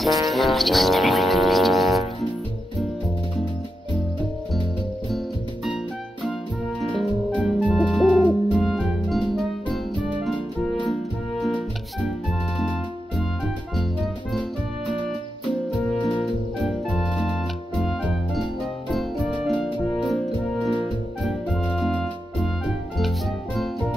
Just, just, just,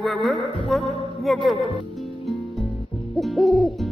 quơ quơ quơ quơ quơ quơ